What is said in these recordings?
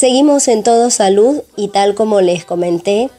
Seguimos en Todo Salud y tal como les comenté,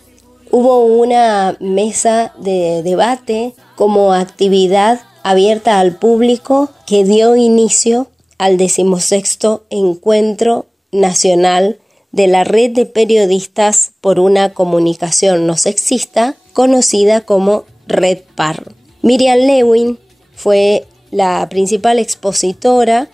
hubo una mesa de debate como actividad abierta al público que dio inicio al decimosexto Encuentro Nacional de la Red de Periodistas por una Comunicación No Sexista, conocida como Red PAR. Miriam Lewin fue la principal expositora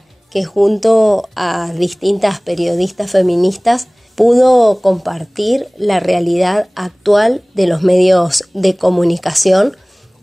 junto a distintas periodistas feministas pudo compartir la realidad actual de los medios de comunicación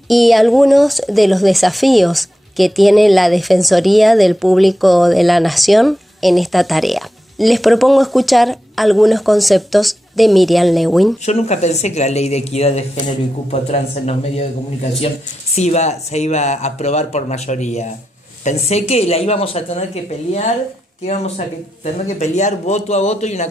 y algunos de los desafíos que tiene la Defensoría del Público de la Nación en esta tarea. Les propongo escuchar algunos conceptos de Miriam Lewin. Yo nunca pensé que la ley de equidad de género y cupo trans en los medios de comunicación se iba, se iba a aprobar por mayoría. Pensé que la íbamos a tener que pelear, que íbamos a tener que pelear voto a voto y una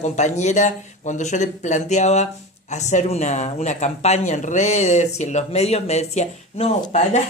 compañera, cuando yo le planteaba hacer una, una campaña en redes y en los medios, me decía, no, para,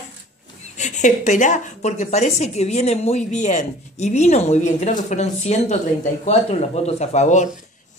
Esperá, porque parece que viene muy bien. Y vino muy bien, creo que fueron 134 los votos a favor.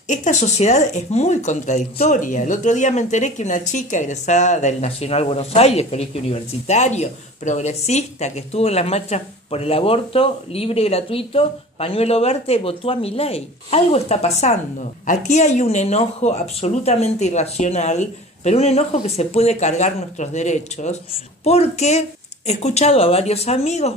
Esta sociedad es muy contradictoria. El otro día me enteré que una chica egresada del Nacional Buenos Aires, colegio universitario, progresista, que estuvo en las marchas por el aborto libre y gratuito, pañuelo verde, votó a mi ley. Algo está pasando. Aquí hay un enojo absolutamente irracional, pero un enojo que se puede cargar nuestros derechos, porque He escuchado a varios amigos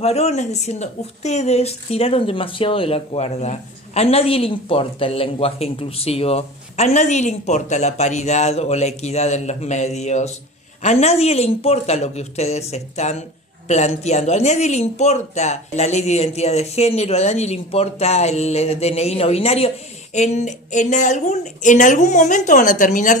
varones diciendo, ustedes tiraron demasiado de la cuerda. A nadie le importa el lenguaje inclusivo. A nadie le importa la paridad o la equidad en los medios. A nadie le importa lo que ustedes están planteando. A nadie le importa la ley de identidad de género, a nadie le importa el DNI no binario en, en, algún, en algún momento van a terminar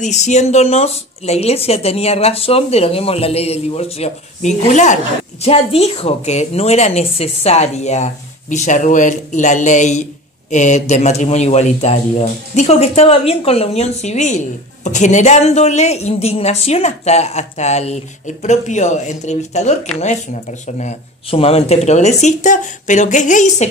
diciéndonos la iglesia tenía razón, deroguemos la ley del divorcio vincular. Ya dijo que no era necesaria Villarruel la ley eh, de matrimonio igualitario. Dijo que estaba bien con la unión civil, generándole indignación hasta, hasta el, el, propio entrevistador, que no es una persona sumamente progresista, pero que es gay y se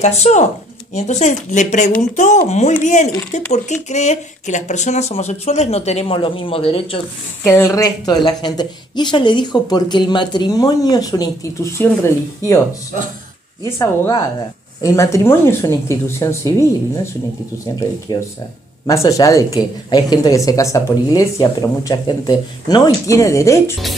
casó. Y entonces le preguntó muy bien, ¿usted por qué cree que las personas homosexuales no tenemos los mismos derechos que el resto de la gente? Y ella le dijo, porque el matrimonio es una institución religiosa. Y es abogada. El matrimonio es una institución civil, no es una institución religiosa. Más allá de que hay gente que se casa por iglesia, pero mucha gente no y tiene derecho.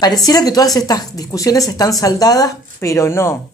Pareciera que todas estas discusiones están saldadas, pero no.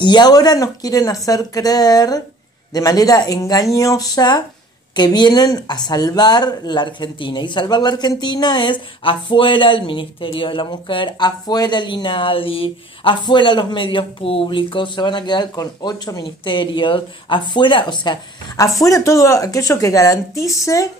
Y ahora nos quieren hacer creer de manera engañosa que vienen a salvar la Argentina. Y salvar la Argentina es afuera el Ministerio de la Mujer, afuera el INADI, afuera los medios públicos, se van a quedar con ocho ministerios, afuera, o sea, afuera todo aquello que garantice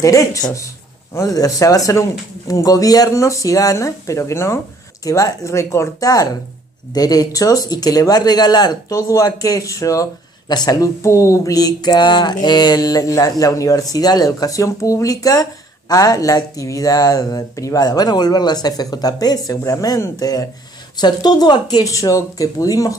derechos. O sea, va a ser un, gobierno, si gana, pero que no, que va a recortar derechos y que le va a regalar todo aquello, la salud pública, la, universidad, la educación pública, a la actividad privada. Van a volverlas a FJP seguramente. O sea, todo aquello que pudimos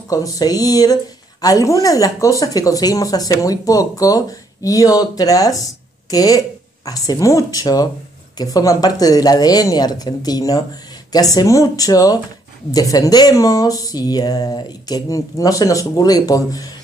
conseguir, algunas de las cosas que conseguimos hace muy poco y otras que hace mucho, que forman parte del ADN argentino, que hace mucho defendemos eh, y, que no se nos ocurre que,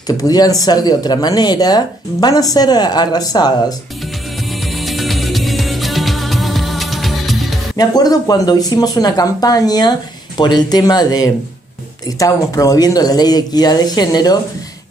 que, pudieran ser de otra manera, van a ser arrasadas. Me acuerdo cuando hicimos una campaña por el tema de, estábamos promoviendo la ley de equidad de género,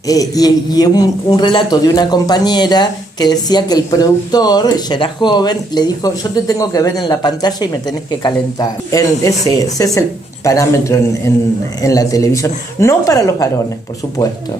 eh, y, un, relato de una compañera que decía que el productor, ella era joven, le dijo, yo te tengo que ver en la pantalla y me tenés que calentar. ese, ese es el parámetro en, la televisión. No para los varones, por supuesto.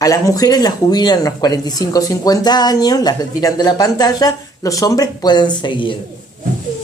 A las mujeres las jubilan a los 45 50 años, las retiran de la pantalla, los hombres pueden seguir.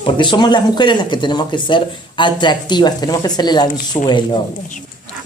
Porque somos las mujeres las que tenemos que ser atractivas, tenemos que ser el anzuelo.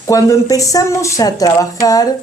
Cuando empezamos a trabajar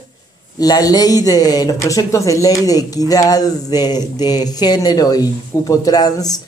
la ley de los proyectos de ley de equidad de, género y cupo trans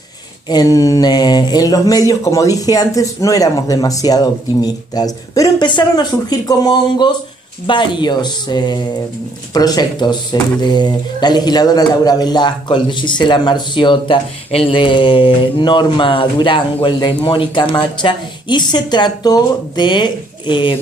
en, eh, en, los medios, como dije antes, no éramos demasiado optimistas. Pero empezaron a surgir como hongos varios eh, proyectos, el de la legisladora Laura Velasco, el de Gisela Marciota, el de Norma Durango, el de Mónica Macha, y se trató de eh,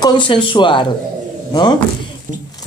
consensuar. ¿no?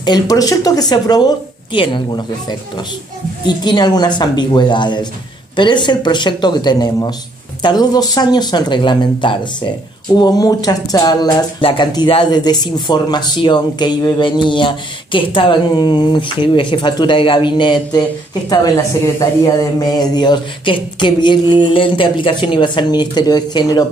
El proyecto que se aprobó tiene algunos defectos y tiene algunas ambigüedades, pero es el proyecto que tenemos. Tardó dos años en reglamentarse Hubo muchas charlas, la cantidad de desinformación que iba y venía, que estaba en jefatura de gabinete, que estaba en la Secretaría de Medios, que, que el ente de aplicación iba a ser el Ministerio de Género,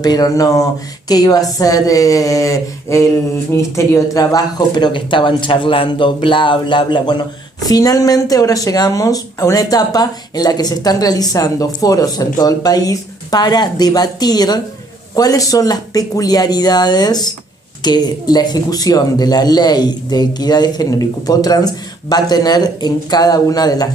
pero no, que iba a ser eh, el Ministerio de Trabajo, pero que estaban charlando, bla, bla, bla. Bueno, finalmente ahora llegamos a una etapa en la que se están realizando foros en todo el país para debatir cuáles son las peculiaridades que la ejecución de la ley de equidad de género y cupo trans va a tener en cada una de las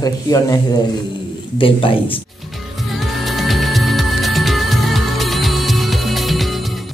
regiones del, país.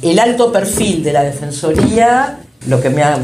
El alto perfil de la Defensoría, lo que me ha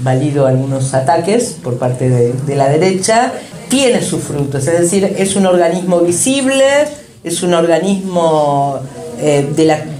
valido algunos ataques por parte de, de la derecha, tiene sus frutos, es decir, es un organismo visible, es un organismo eh,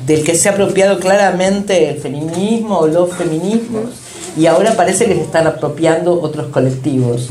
del que se ha apropiado claramente el feminismo o los feminismos y ahora parece que se están apropiando otros colectivos.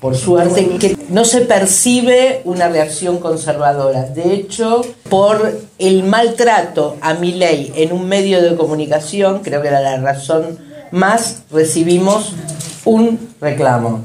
Por suerte, que no se percibe una reacción conservadora. De hecho, por el maltrato a mi ley en un medio de comunicación, creo que era la razón más, recibimos un reclamo.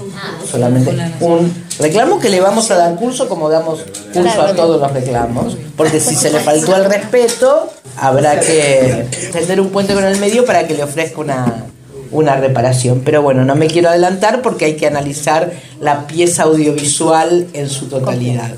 Solamente un reclamo que le vamos a dar curso como damos curso a todos los reclamos. Porque si se le faltó el respeto, habrá que tender un puente con el medio para que le ofrezca una, una reparación. Pero bueno, no me quiero adelantar porque hay que analizar la pieza audiovisual en su totalidad.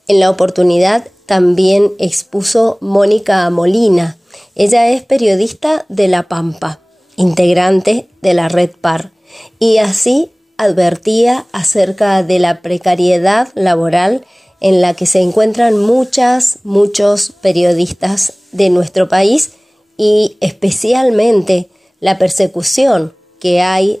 En la oportunidad también expuso Mónica Molina. Ella es periodista de La Pampa, integrante de la Red Par, y así advertía acerca de la precariedad laboral en la que se encuentran muchas, muchos periodistas de nuestro país y especialmente la persecución que hay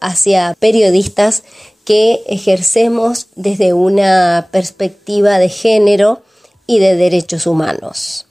hacia periodistas que ejercemos desde una perspectiva de género y de derechos humanos.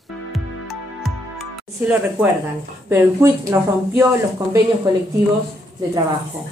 Sí lo recuerdan, pero el CUIT nos rompió los convenios colectivos de trabajo.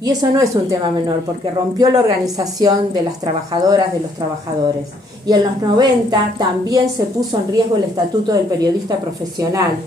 Y eso no es un tema menor, porque rompió la organización de las trabajadoras, de los trabajadores. Y en los 90 también se puso en riesgo el estatuto del periodista profesional,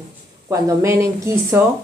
cuando Menem quiso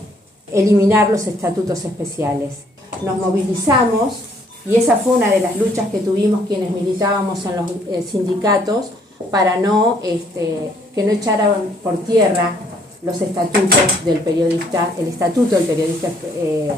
eliminar los estatutos especiales. Nos movilizamos y esa fue una de las luchas que tuvimos quienes militábamos en los eh, sindicatos para no este, que no echaran por tierra los estatutos del periodista, el estatuto del periodista eh,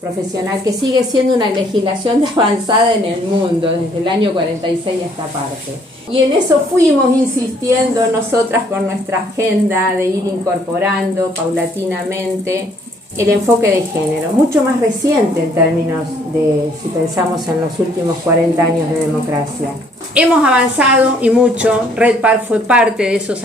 profesional, que sigue siendo una legislación avanzada en el mundo desde el año 46 a esta parte. Y en eso fuimos insistiendo nosotras con nuestra agenda de ir incorporando paulatinamente el enfoque de género, mucho más reciente en términos de, si pensamos en los últimos 40 años de democracia. Hemos avanzado y mucho, Red Park fue parte de esos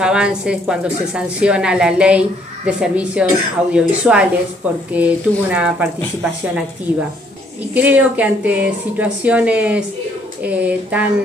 avances cuando se sanciona la ley de servicios audiovisuales porque tuvo una participación activa. Y creo que ante situaciones eh, tan,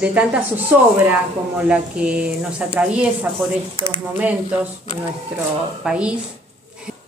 de tanta zozobra como la que nos atraviesa por estos momentos en nuestro país,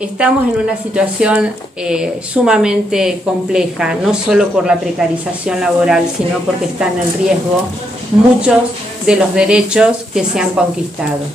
Estamos en una situación eh, sumamente compleja, no solo por la precarización laboral, sino porque están en riesgo muchos de los derechos que se han conquistado.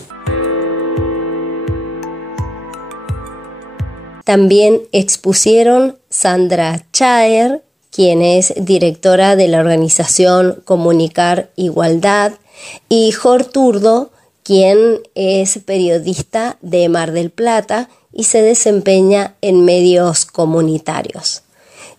También expusieron Sandra Chaer, quien es directora de la organización Comunicar Igualdad, y Jor Turdo, quien es periodista de Mar del Plata y se desempeña en medios comunitarios.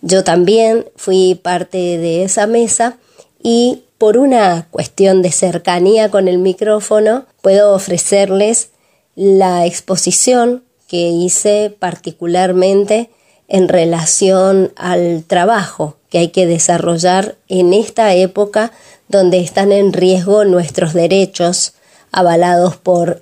Yo también fui parte de esa mesa y por una cuestión de cercanía con el micrófono puedo ofrecerles la exposición que hice particularmente en relación al trabajo que hay que desarrollar en esta época donde están en riesgo nuestros derechos avalados por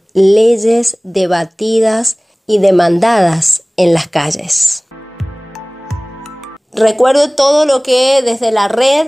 leyes debatidas y demandadas en las calles. Recuerdo todo lo que desde la red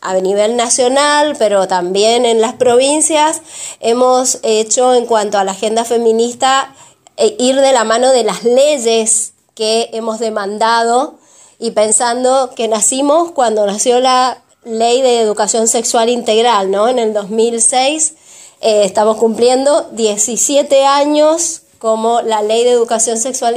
a nivel nacional, pero también en las provincias, hemos hecho en cuanto a la agenda feminista, e ir de la mano de las leyes que hemos demandado y pensando que nacimos cuando nació la ley de educación sexual integral, ¿no? En el 2006 eh, estamos cumpliendo 17 años como la ley de educación sexual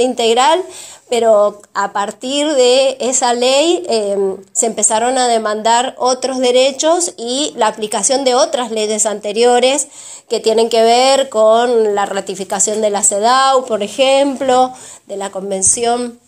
integral, pero a partir de esa ley em, se empezaron a demandar otros derechos y la aplicación de otras leyes anteriores que tienen que ver con la ratificación de la CEDAW, por ejemplo, de la Convención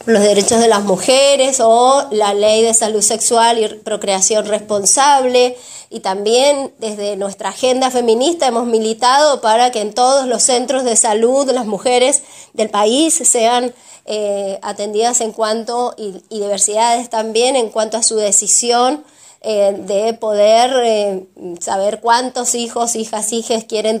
los derechos de las mujeres o la ley de salud sexual y procreación responsable. Y también desde nuestra agenda feminista hemos militado para que en todos los centros de salud las mujeres del país sean eh, atendidas en cuanto y, diversidades también en cuanto a su decisión eh, de poder eh, saber cuántos hijos, hijas, hijas quieren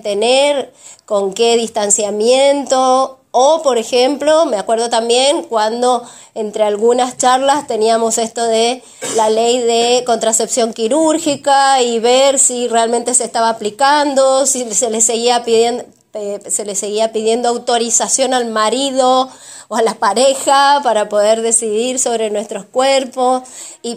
tener, con qué distanciamiento, o, por ejemplo, me acuerdo también cuando entre algunas charlas teníamos esto de la ley de contracepción quirúrgica y ver si realmente se estaba aplicando, si se le seguía pidiendo, eh, se le seguía pidiendo autorización al marido o a la pareja para poder decidir sobre nuestros cuerpos y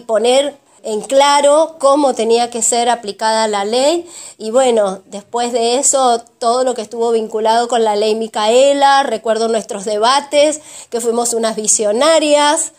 poner en claro cómo tenía que ser aplicada la ley y bueno, después de eso todo lo que estuvo vinculado con la ley Micaela, recuerdo nuestros debates, que fuimos unas visionarias,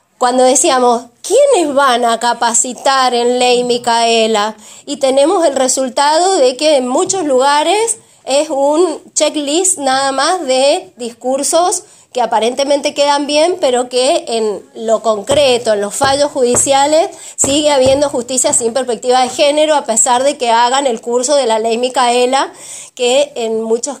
cuando decíamos, ¿quiénes van a capacitar en ley Micaela? Y tenemos el resultado de que en muchos lugares es un checklist nada más de discursos que aparentemente quedan bien, pero que en lo concreto, en los fallos judiciales, sigue habiendo justicia sin perspectiva de género, a pesar de que hagan el curso de la ley Micaela, que en muchos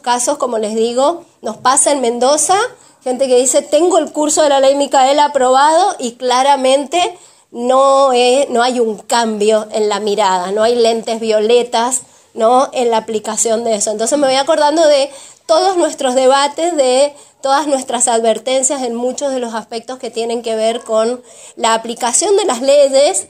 casos, como les digo, nos pasa en Mendoza, gente que dice, tengo el curso de la ley Micaela aprobado y claramente no, no hay un cambio en la mirada, no hay lentes violetas ¿no? en la aplicación de eso. Entonces me voy acordando de todos nuestros debates, de todas nuestras advertencias en muchos de los aspectos que tienen que ver con la aplicación de las leyes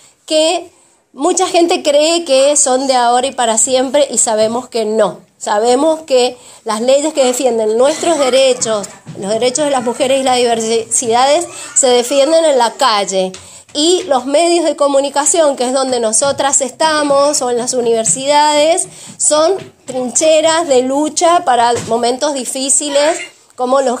que mucha gente cree que son de ahora y para siempre y sabemos que no. Sabemos que las leyes que defienden nuestros derechos, los derechos de las mujeres y las diversidades, se defienden en la calle. Y los medios de comunicación, que es donde nosotras estamos, o en las universidades, son trincheras de lucha para momentos difíciles como los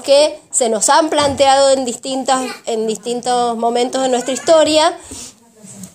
que se nos han planteado en, distintas, en distintos momentos de nuestra historia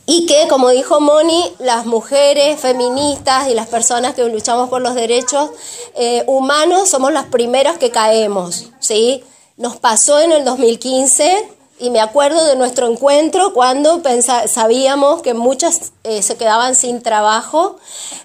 y que, como dijo Moni, las mujeres feministas y las personas que luchamos por los derechos eh, humanos somos las primeras que caemos, ¿sí? Nos pasó en el 2015 y me acuerdo de nuestro encuentro cuando sabíamos que muchas eh, se quedaban sin trabajo,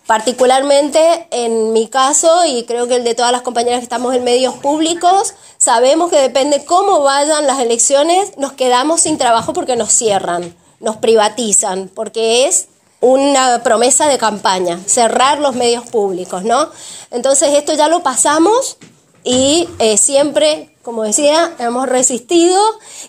particularmente en mi caso y creo que el de todas las compañeras que estamos en medios públicos, sabemos que depende cómo vayan las elecciones, nos quedamos sin trabajo porque nos cierran, nos privatizan, porque es una promesa de campaña, cerrar los medios públicos, ¿no? Entonces esto ya lo pasamos y eh, siempre como decía, hemos resistido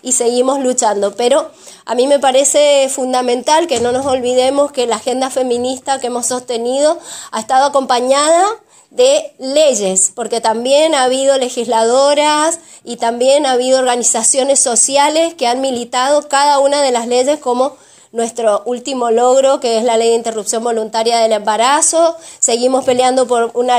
y seguimos luchando, pero a mí me parece fundamental que no nos olvidemos que la agenda feminista que hemos sostenido ha estado acompañada de leyes, porque también ha habido legisladoras y también ha habido organizaciones sociales que han militado cada una de las leyes como nuestro último logro, que es la ley de interrupción voluntaria del embarazo. Seguimos peleando por una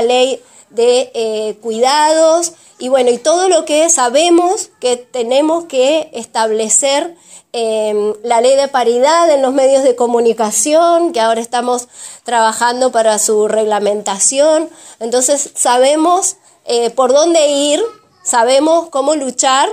ley de eh, cuidados y bueno, y todo lo que sabemos que tenemos que establecer em, la ley de paridad en los medios de comunicación, que ahora estamos trabajando para su reglamentación. Entonces sabemos eh, por dónde ir, sabemos cómo luchar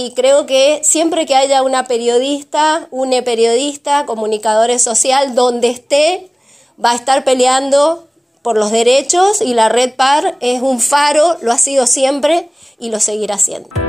y creo que siempre que haya una periodista, una periodista, comunicadores social, donde esté, va a estar peleando por los derechos y la Red Par es un faro, lo ha sido siempre y lo seguirá siendo.